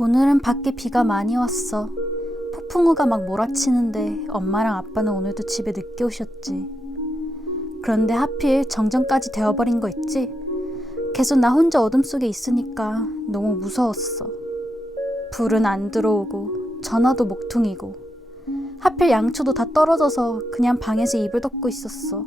오늘은 밖에 비가 많이 왔어. 폭풍우가 막 몰아치는데 엄마랑 아빠는 오늘도 집에 늦게 오셨지. 그런데 하필 정전까지 되어버린 거 있지? 계속 나 혼자 어둠 속에 있으니까 너무 무서웠어. 불은 안 들어오고 전화도 목통이고 하필 양초도 다 떨어져서 그냥 방에서 이불 덮고 있었어.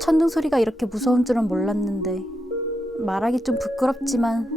천둥 소리가 이렇게 무서운 줄은 몰랐는데 말하기 좀 부끄럽지만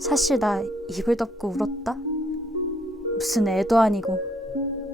사실 나 이불 덮고 울었다. 무슨 애도 아니고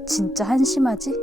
진짜 한심하지?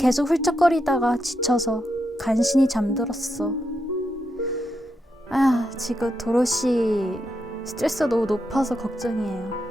계속 훌쩍거리다가 지쳐서 간신히 잠들었어. 아, 지금 도로시 스트레스가 너무 높아서 걱정이에요.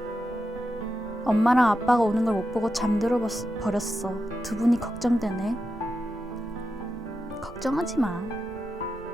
엄마랑 아빠가 오는 걸 못 보고 잠들어 버렸어. 두 분이 걱정되네. 걱정하지 마.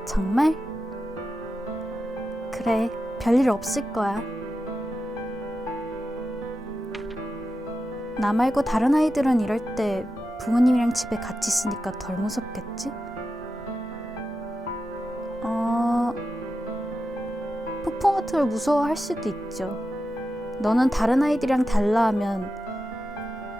정말? 그래, 별일 없을 거야. 나 말고 다른 아이들은 이럴 때 부모님이랑 집에 같이 있으니까 덜 무섭겠지? 어, 폭풍 같은 걸 무서워할 수도 있죠. 너는 다른 아이들이랑 달라 하면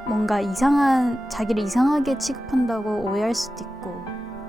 뭔가 이상한, 자기를 이상하게 취급한다고 오해할 수도 있고,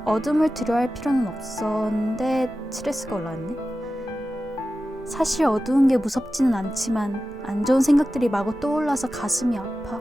어둠을 두려워할 필요는 없었는데 스트레스가 올라왔네? 사실 어두운 게 무섭지는 않지만 안 좋은 생각들이 마구 떠올라서 가슴이 아파.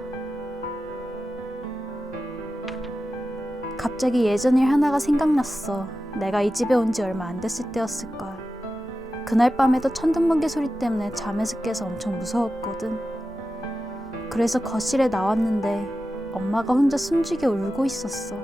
갑자기 예전 일 하나가 생각났어. 내가 이 집에 온 지 얼마 안 됐을 때였을 거야. 그날 밤에도 천둥번개 소리 때문에 잠에서 깨서 엄청 무서웠거든. 그래서 거실에 나왔는데 엄마가 혼자 숨지게 울고 있었어.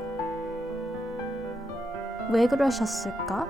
왜 그러셨을까?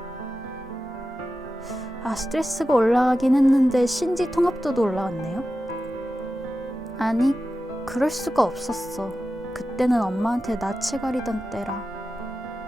아, 스트레스가 올라가긴 했는데 신지 통합도도 올라왔네요. 아니, 그럴 수가 없었어. 그때는 엄마한테 낯을 가리던 때라.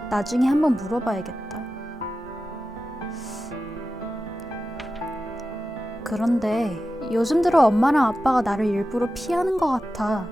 나중에 한번 물어봐야겠다. 그런데 요즘 들어 엄마랑 아빠가 나를 일부러 피하는 것 같아.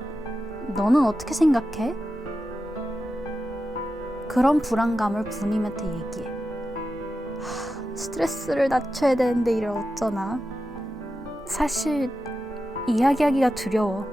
너는 어떻게 생각해? 그런 불안감을 부모님한테 얘기해. 하, 스트레스를 낮춰야 되는데 이를 어쩌나. 사실 이야기하기가 두려워.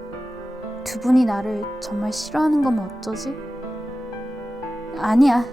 두 분이 나를 정말 싫어하는 거면 어쩌지? 아니야.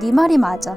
네 말이 맞아.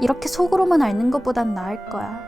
이렇게 속으로만 앓는 것보단 나을 거야.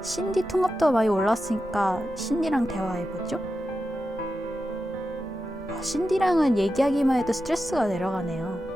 신디 통합도 많이 올랐으니까 신디랑 대화해보죠. 아, 신디랑은 얘기하기만 해도 스트레스가 내려가네요.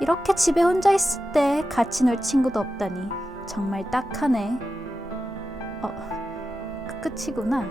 이렇게 집에 혼자 있을 때 같이 놀 친구도 없다니 정말 딱하네. 어, 그 끝이구나.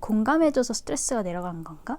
공감해줘서 스트레스가 내려간 건가?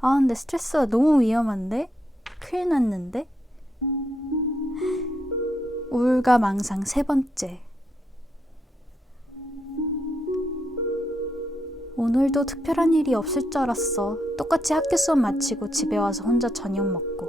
아, 근데 스트레스가 너무 위험한데? 큰일 났는데? 우울감망상 세 번째. 오늘도 특별한 일이 없을 줄 알았어. 똑같이 학교 수업 마치고 집에 와서 혼자 저녁 먹고.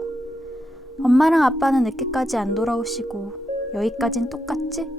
엄마랑 아빠는 늦게까지 안 돌아오시고, 여기까진 똑같지?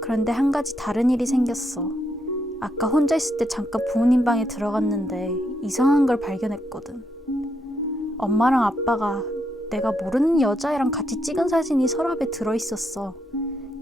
그런데 한 가지 다른 일이 생겼어. 아까 혼자 있을 때 잠깐 부모님 방에 들어갔는데 이상한 걸 발견했거든. 엄마랑 아빠가 내가 모르는 여자애랑 같이 찍은 사진이 서랍에 들어 있었어.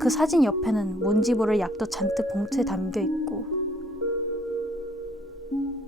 그 사진 옆에는 뭔지 모를 약도 잔뜩 봉투에 담겨 있고.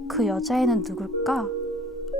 그 여자애는 누굴까?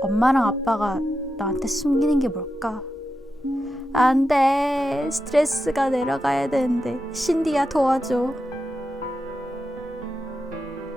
엄마랑 아빠가 나한테 숨기는 게 뭘까? 안 돼. 스트레스가 내려가야 되는데. 신디야 도와줘.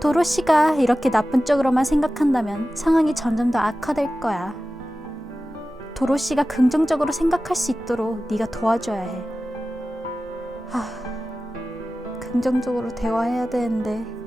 도로시가 이렇게 나쁜 쪽으로만 생각한다면 상황이 점점 더 악화될 거야. 도로시가 긍정적으로 생각할 수 있도록 네가 도와줘야 해. 하, 긍정적으로 대화해야 되는데.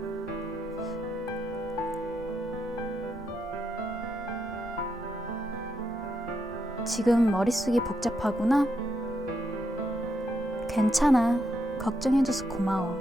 지금 머릿속이 복잡하구나? 괜찮아. 걱정해줘서 고마워.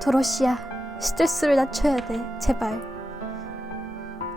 도로시야, 스트레스를 낮춰야 돼. 제발.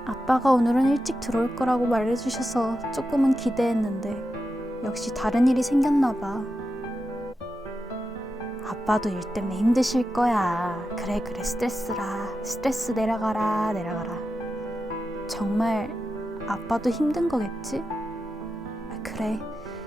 아빠가 오늘은 일찍 들어올 거라고 말해주셔서 조금은 기대했는데 역시 다른 일이 생겼나 봐. 아빠도 일 때문에 힘드실 거야. 그래 그래 스트레스라. 스트레스 내려가라 내려가라. 정말 아빠도 힘든 거겠지? 아, 그래.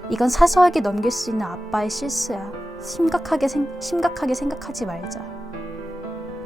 이건 사소하게 넘길 수 있는 아빠의 실수야. 심각하게 생, 심각하게 생각하지 말자.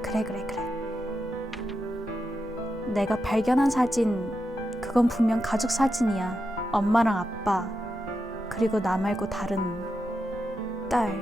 그래, 그래, 그래. 내가 발견한 사진, 그건 분명 가족 사진이야. 엄마랑 아빠, 그리고 나 말고 다른 딸.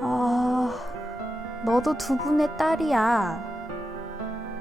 아, 너도 두 분의 딸이야.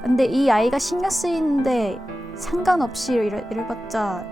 근데 이 아이가 신경 쓰이는데 상관없이 이래, 이래봤자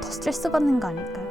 더 스트레스 받는 거 아닐까요?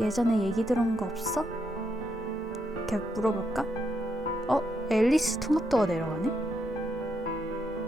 예전에 얘기 들은 거 없어? 이렇게 물어볼까? 어? 앨리스 통합도가 내려가네?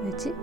왜지?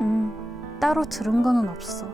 음, 따로 들은 거는 없어.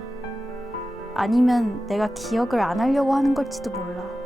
아니면 내가 기억을 안 하려고 하는 걸지도 몰라.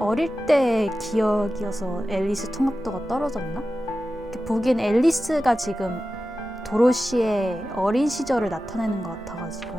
아, 어릴 때 기억이어서 앨리스 통합도가 떨어졌나? 보기엔 앨리스가 지금 도로시의 어린 시절을 나타내는 것 같아가지고.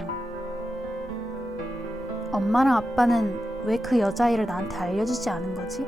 엄마랑 아빠는 왜 그 여자아이를 나한테 알려주지 않은 거지?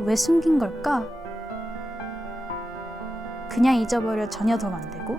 왜 숨긴 걸까? 그냥 잊어버려 전혀 도움 안 되고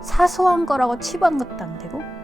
사소한 거라고 치부한 것도 안 되고 아,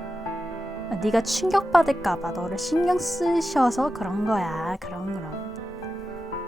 네가 충격받을까봐 너를 신경 쓰셔서 그런 거야 그럼 그럼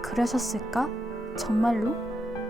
그러셨을까? 정말로?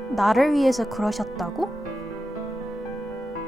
나를 위해서 그러셨다고?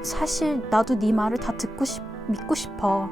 사실 나도 네 말을 다 듣고 싶, 믿고 싶어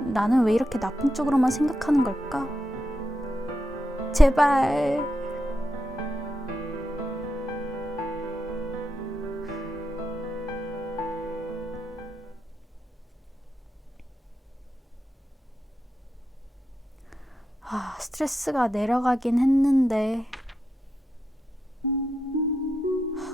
나는 왜 이렇게 나쁜 쪽으로만 생각하는 걸까? 제발 스트레스가 내려가긴 했는데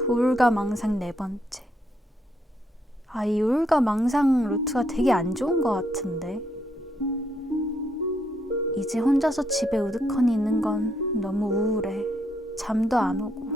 우울과 망상 네 번째. 아, 이 우울과 망상 루트가 되게 안 좋은 것 같은데. 이제 혼자서 집에 우두커니 있는 건 너무 우울해. 잠도 안 오고.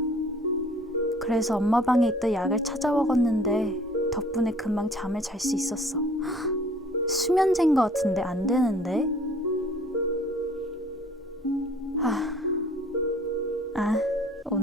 그래서 엄마 방에 있던 약을 찾아 먹었는데 덕분에 금방 잠을 잘 수 있었어. 수면제인 것 같은데 안 되는데?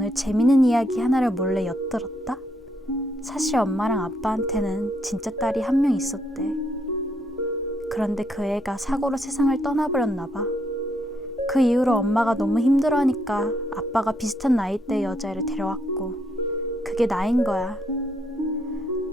오늘 재밌는 이야기 하나를 몰래 엿들었다? 사실 엄마랑 아빠한테는 진짜 딸이 한 명 있었대. 그런데 그 애가 사고로 세상을 떠나버렸나 봐. 그 이후로 엄마가 너무 힘들어하니까 아빠가 비슷한 나이대 여자애를 데려왔고, 그게 나인 거야.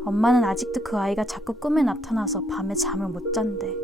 엄마는 아직도 그 아이가 자꾸 꿈에 나타나서 밤에 잠을 못 잔대.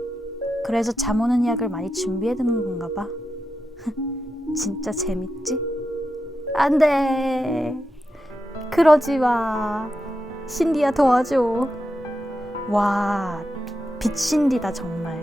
그래서 잠 오는 약을 많이 준비해두는 건가 봐. 진짜 재밌지? 안 돼. 그러지 마. 신디야 도와줘. 와, 빛신디다 정말.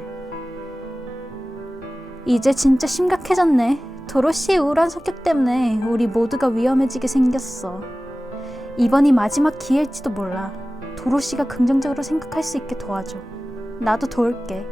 이제 진짜 심각해졌네. 도로시의 우울한 성격 때문에 우리 모두가 위험해지게 생겼어. 이번이 마지막 기회일지도 몰라. 도로시가 긍정적으로 생각할 수 있게 도와줘. 나도 도울게.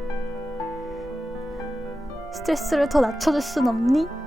스트레스를 더 낮춰줄 순 없니?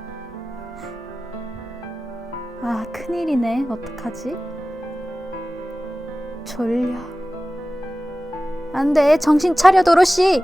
아, 큰일이네. 어떡하지? 졸려. 안 돼. 정신 차려, 도로시!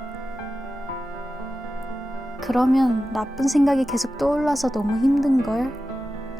그러면 나쁜 생각이 계속 떠올라서 너무 힘든걸?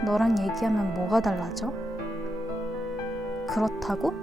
너랑 얘기하면 뭐가 달라져? 그렇다고?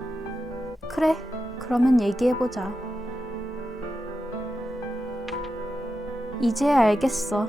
그래. 그러면 얘기해보자. 이제야 알겠어.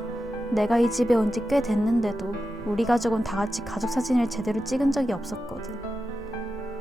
내가 이 집에 온 지 꽤 됐는데도 우리 가족은 다 같이 가족 사진을 제대로 찍은 적이 없었거든.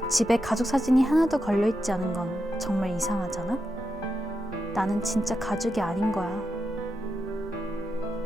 집에 가족 사진이 하나도 걸려있지 않은 건 정말 이상하잖아? 나는 진짜 가족이 아닌 거야.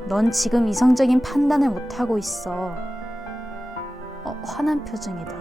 넌 지금 이성적인 판단을 못하고 있어. 어, 화난 표정이다.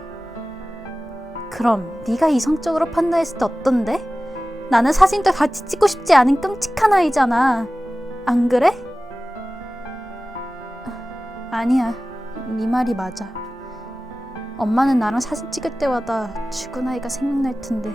그럼 네가 이성적으로 판단했을 때 어떤데? 나는 사진도 같이 찍고 싶지 않은 끔찍한 아이잖아. 안 그래? 아니야. 네 말이 맞아. 엄마는 나랑 사진 찍을 때마다 죽은 아이가 생각날 텐데.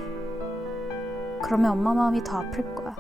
그러면 엄마 마음이 더 아플 거야.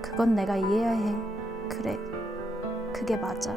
그건 내가 이해해야 해. 그래. 그게 맞아.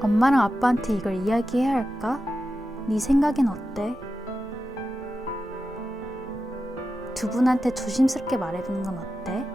엄마랑 아빠한테 이걸 이야기해야 할까? 네 생각엔 어때? 두 분한테 조심스럽게 말해보는 건 어때?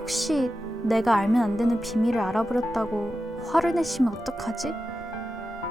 혹시 내가 알면 안 되는 비밀을 알아버렸다고 화를 내시면 어떡하지?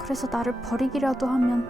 그래서 나를 버리기라도 하면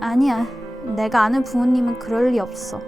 아, 아니야. 내가 아는 부모님은 그럴 리 없어.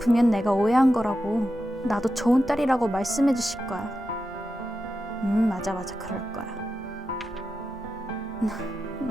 분명 내가 오해한 거라고 나도 좋은 딸이라고 말씀해 주실 거야. 음, 맞아, 맞아. 그럴 거야.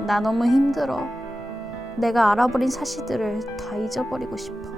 나 너무 힘들어. 내가 알아버린 사실들을 다 잊어버리고 싶어.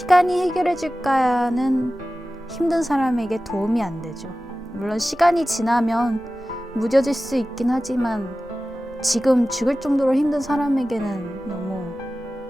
시간이 해결해 줄까는 힘든 사람에게 도움이 안 되죠. 물론 시간이 지나면 무뎌질 수 있긴 하지만 지금 죽을 정도로 힘든 사람에게는 너무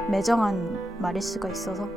매정한 말일 수가 있어서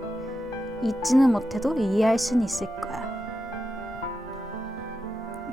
잊지는 못해도 이해할 수는 있을 거야.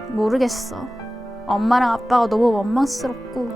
모르겠어. 엄마랑 아빠가 너무 원망스럽고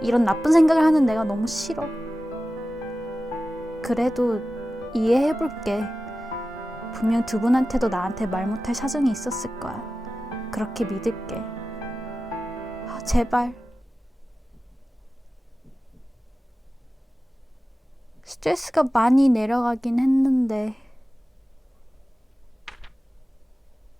이런 나쁜 생각을 하는 내가 너무 싫어. 그래도 이해해볼게. 분명 두 분한테도 나한테 말 못할 사정이 있었을 거야. 그렇게 믿을게. 아, 제발. 스트레스가 많이 내려가긴 했는데.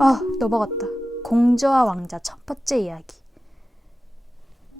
아, 넘어갔다. 공주와 왕자 첫 번째 이야기.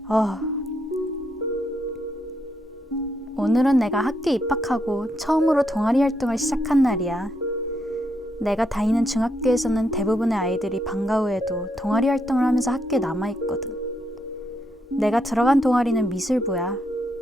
아. 오늘은 내가 학교 입학하고 처음으로 동아리 활동을 시작한 날이야. 내가 다니는 중학교에서는 대부분의 아이들이 방과 후에도 동아리 활동을 하면서 학교에 남아있거든. 내가 들어간 동아리는 미술부야.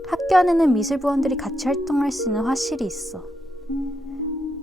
학교 안에는 미술부원들이 같이 활동할 수 있는 화실이 있어.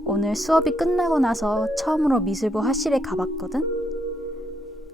오늘 수업이 끝나고 나서 처음으로 미술부 화실에 가봤거든?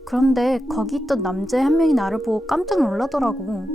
그런데 거기 있던 남자 한 명이 나를 보고 깜짝 놀라더라고.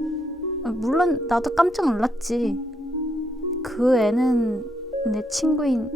물론 나도 깜짝 놀랐지. 그 애는 내 친구인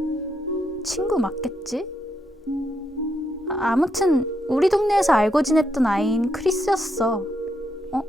친구 맞겠지? 아, 아무튼 우리 동네에서 알고 지냈던 아이인 크리스였어. 어?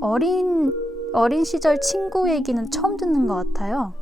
어린 어린 시절 친구 얘기는 처음 듣는 것 같아요.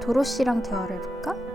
도로 씨랑 대화를 해볼까?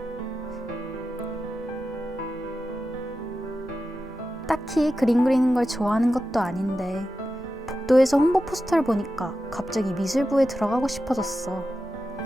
딱히 그림 그리는 걸 좋아하는 것도 아닌데 복도에서 홍보 포스터를 보니까 갑자기 미술부에 들어가고 싶어졌어.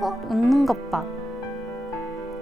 어? 웃는 것 봐.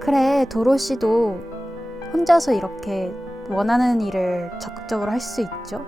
그래, 도로 씨도 혼자서 이렇게 원하는 일을 적극적으로 할 수 있죠?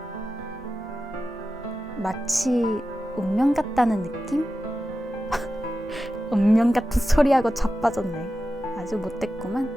마치 운명 같다는 느낌? 운명 같은 소리하고 자빠졌네. 아주 못됐구만.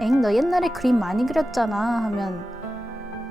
엥, 너 옛날에 그림 많이 그렸잖아 하면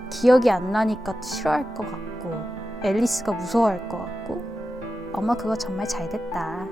기억이 안 나니까 싫어할 것 같고 앨리스가 무서워할 것 같고 엄마 그거 정말 잘 됐다.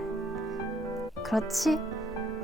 그렇지?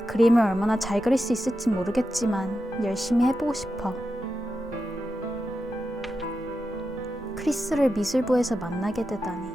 그림을 얼마나 잘 그릴 수 있을지 모르겠지만 열심히 해보고 싶어. 크리스를 미술부에서 만나게 되다니.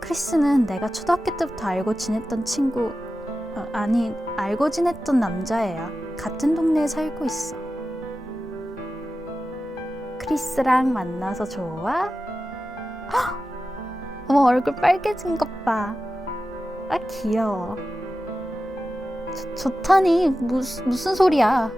크리스는 내가 초등학교 때부터 알고 지냈던 친구, 어, 아니, 알고 지냈던 남자애야. 같은 동네에 살고 있어. 크리스랑 만나서 좋아? 헉! 어머, 얼굴 빨개진 것 봐. 아, 귀여워. 좋, 좋다니, 무슨, 무슨 소리야.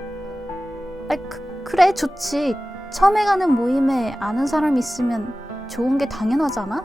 아, 그, 그래, 좋지. 처음에 가는 모임에 아는 사람 있으면 좋은 게 당연하잖아?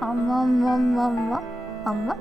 엄마, 엄마, 엄마, 엄마, 엄마?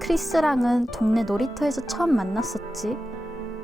크리스랑은 동네 놀이터에서 처음 만났었지.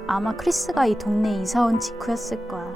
아마 크리스가 이 동네에 이사 온 직후였을 거야.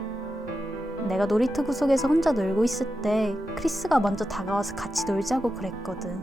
내가 놀이터 구석에서 혼자 놀고 있을 때 크리스가 먼저 다가와서 같이 놀자고 그랬거든.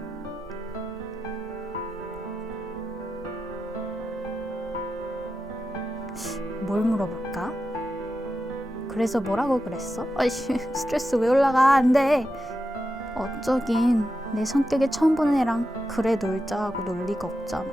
뭘 물어볼까? 그래서 뭐라고 그랬어? 아이씨, 스트레스 왜 올라가? 안 돼. 어쩌긴 내 성격에 처음 보는 애랑 그래 놀자 하고 놀 리가 없잖아.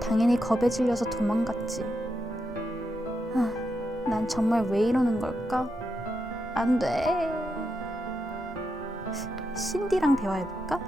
당연히 겁에 질려서 도망갔지. 아, 난 정말 왜 이러는 걸까? 안 돼. 신디랑 대화해볼까?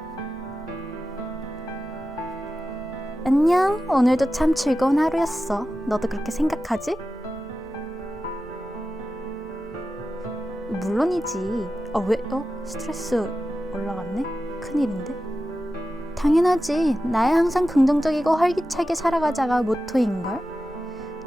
안녕. 오늘도 참 즐거운 하루였어. 너도 그렇게 생각하지? 물론이지. 아, 왜? 어? 스트레스 올라갔네? 큰일인데? 당연하지. 나야 항상 긍정적이고 활기차게 살아가자가 모토인걸.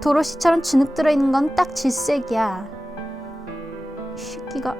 도로시처럼 주눅 들어있는 건 딱 질색이야. 이 새끼가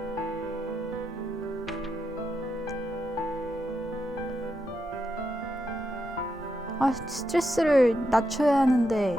아 스트레스를 낮춰야 하는데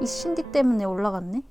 이 신디 때문에 올라갔네.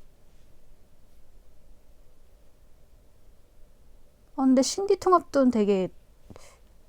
아 근데 신디 통합도는 되게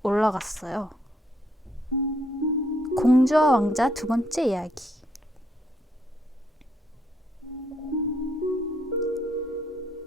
올라갔어요. 공주와 왕자 두 번째 이야기.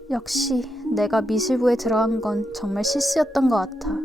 역시 내가 미술부에 들어간 건 정말 실수였던 것 같아.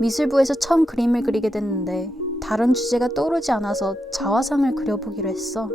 미술부에서 처음 그림을 그리게 됐는데 다른 주제가 떠오르지 않아서 자화상을 그려보기로 했어.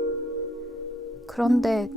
그런데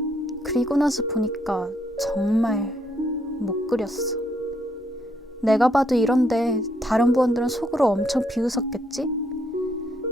그리고 나서 보니까 정말 못 그렸어. 내가 봐도 이런데 다른 부원들은 속으로 엄청 비웃었겠지?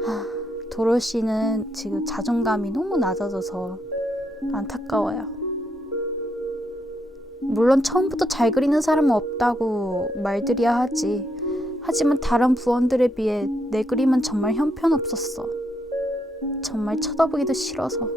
하, 도로시는 지금 자존감이 너무 낮아져서 안타까워요. 물론 처음부터 잘 그리는 사람은 없다고 말들이야 하지. 하지만 다른 부원들에 비해 내 그림은 정말 형편없었어. 정말 쳐다보기도 싫어서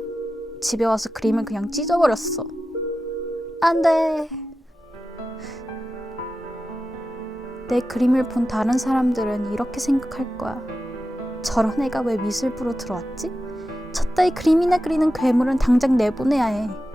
집에 와서 그림을 그냥 찢어버렸어. 안 돼. 내 그림을 본 다른 사람들은 이렇게 생각할 거야. 저런 애가 왜 미술부로 들어왔지? 저따위 그림이나 그리는 괴물은 당장 내보내야 해.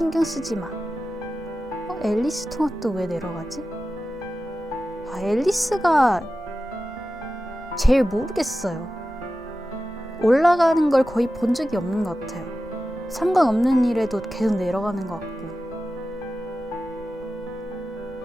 신경 쓰지 마. 어, 앨리스 토마토 왜 내려가지? 아, 앨리스가 제일 모르겠어요. 올라가는 걸 거의 본 적이 없는 것 같아요. 상관없는 일에도 계속 내려가는 것 같고.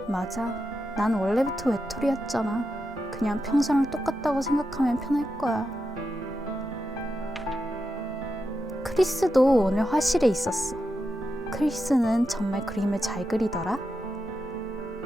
맞아. 난 원래부터 외톨이였잖아. 그냥 평소랑 똑같다고 생각하면 편할 거야. 크리스도 오늘 화실에 있었어. 크리스는 정말 그림을 잘 그리더라.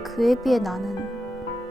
그에 비해 나는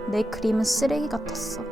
내 그림은 쓰레기 같았어.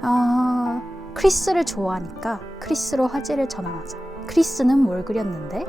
아, 크리스를 좋아하니까 크리스로 화제를 전환하자. 크리스는 뭘 그렸는데?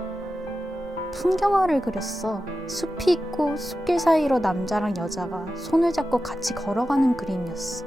풍경화를 그렸어. 숲이 있고 숲길 사이로 남자랑 여자가 손을 잡고 같이 걸어가는 그림이었어.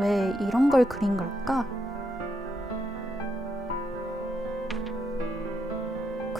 왜 이런 걸 그린 걸까?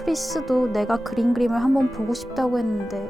크리스도 내가 그린 그림을 한번 보고 싶다고 했는데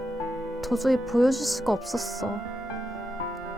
도저히 보여줄 수가 없었어.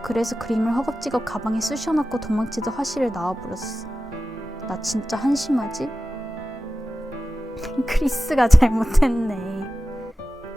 그래서 그림을 허겁지겁 가방에 쑤셔넣고 도망치듯 화실을 나와버렸어. 나 진짜 한심하지? 크리스가 잘못했네.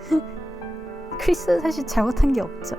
크리스 사실 잘못한 게 없죠.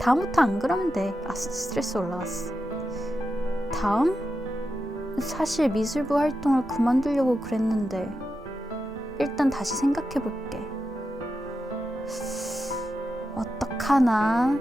다음부터 안 그러면 돼. 아, 스트레스 올라갔어. 다음? 사실 미술부 활동을 그만두려고 그랬는데 일단 다시 생각해 볼게. 어떡하나?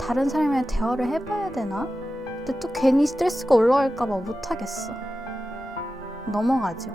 다른 사람이랑 대화를 해봐야 되나? 근데 또 괜히 스트레스가 올라갈까봐 못하겠어. 넘어가죠.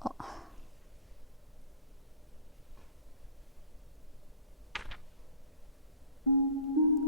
어.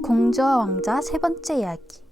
공주와 왕자 세 번째 이야기.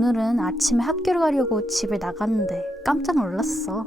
오늘은 아침에 학교를 가려고 집을 나갔는데 깜짝 놀랐어.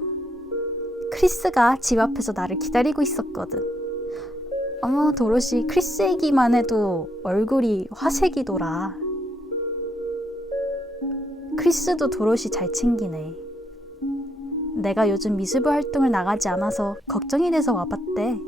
크리스가 집 앞에서 나를 기다리고 있었거든. 어머, 도로시 크리스 얘기만 해도 얼굴이 화색이더라. 크리스도 도로시 잘 챙기네. 내가 요즘 미술부 활동을 나가지 않아서 걱정이 돼서 와봤대.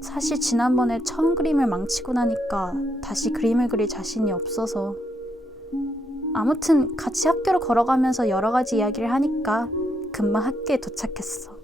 사실 지난번에 처음 그림을 망치고 나니까 다시 그림을 그릴 자신이 없어서 아무튼 같이 학교로 걸어가면서 여러 가지 이야기를 하니까 금방 학교에 도착했어.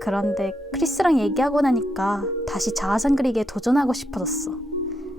그런데 크리스랑 얘기하고 나니까 다시 자화상 그리기에 도전하고 싶어졌어.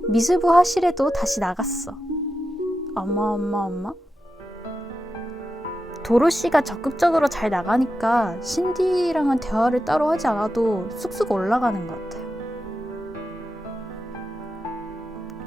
미술부 화실에도 다시 나갔어. 엄마, 엄마, 엄마? 도로시가 적극적으로 잘 나가니까 신디랑은 대화를 따로 하지 않아도 쑥쑥 올라가는 것 같아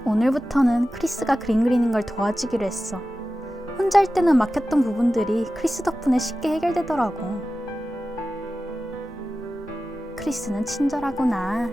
오늘부터는 크리스가 그림 그리는 걸 도와주기로 했어. 혼자 할 때는 막혔던 부분들이 크리스 덕분에 쉽게 해결되더라고. 크리스는 친절하구나.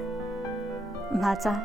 맞아.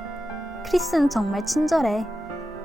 크리스는 정말 친절해.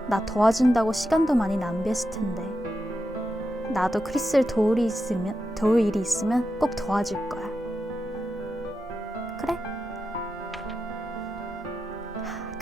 나 도와준다고 시간도 많이 낭비했을 텐데. 나도 크리스를 도울 일이 있으면 도울 일이 있으면 꼭 도와줄 거야.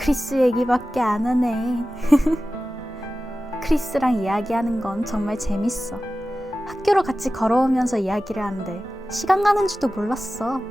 크리스 얘기밖에 안 하네. 크리스랑 이야기하는 건 정말 재밌어. 학교로 같이 걸어오면서 이야기를 하는데 시간 가는 줄도 몰랐어.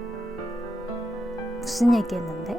무슨 얘기 했는데?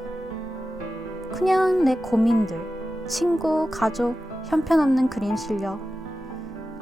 그냥 내 고민들, 친구, 가족, 형편없는 그림 실력,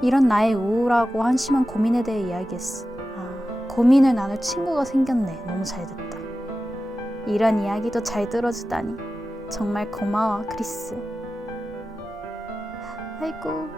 이런 나의 우울하고 한심한 고민에 대해 이야기했어. 아, 고민을 나눌 친구가 생겼네. 너무 잘 됐다. 이런 이야기도 잘 들어주다니. 정말 고마워, 크리스. 아이고.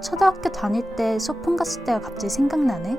초등학교 다닐 때 소풍 갔을 때가 갑자기 생각나네.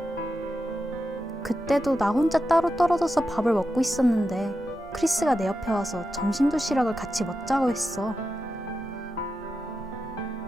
그때도 나 혼자 따로 떨어져서 밥을 먹고 있었는데 크리스가 내 옆에 와서 점심 도시락을 같이 먹자고 했어.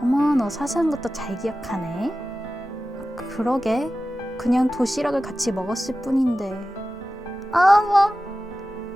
어머, 너 사소한 것도 잘 기억하네. 그러게. 그냥 도시락을 같이 먹었을 뿐인데. 어머,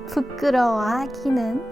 부끄러워하기는.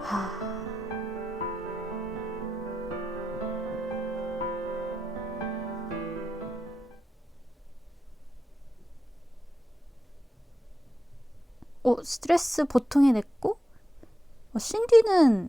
하... 어, 스트레스 보통 해냈고? 어, 신디는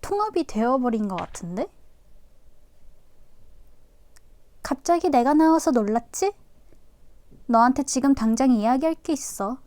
통합이 되어버린 것 같은데? 갑자기 내가 나와서 놀랐지? 너한테 지금 당장 이야기할 게 있어.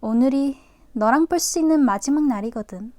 오늘이 너랑 볼 수 있는 마지막 날이거든.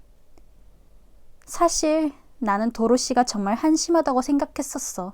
사실 나는 도로시가 정말 한심하다고 생각했었어.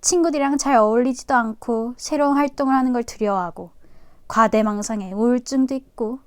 친구들이랑 잘 어울리지도 않고 새로운 활동을 하는 걸 두려워하고 과대망상에 우울증도 있고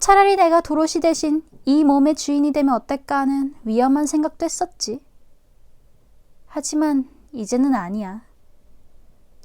차라리 내가 도로시 대신 이 몸의 주인이 되면 어떨까 하는 위험한 생각도 했었지. 하지만 이제는 아니야.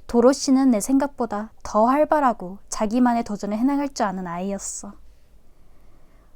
도로시는 내 생각보다 더 활발하고 자기만의 도전을 해나갈 줄 아는 아이였어.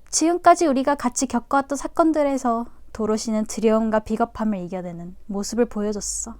지금까지 우리가 같이 겪어왔던 사건들에서 도로시는 두려움과 비겁함을 이겨내는 모습을 보여줬어.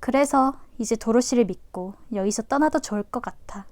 그래서 이제 도로시를 믿고 여기서 떠나도 좋을 것 같아.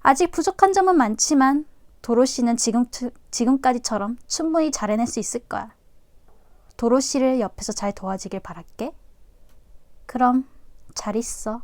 아직 부족한 점은 많지만 도로시는 지금, 지금까지처럼 충분히 잘 해낼 수 있을 거야. 도로시를 옆에서 잘 도와주길 바랄게. 그럼 잘 있어.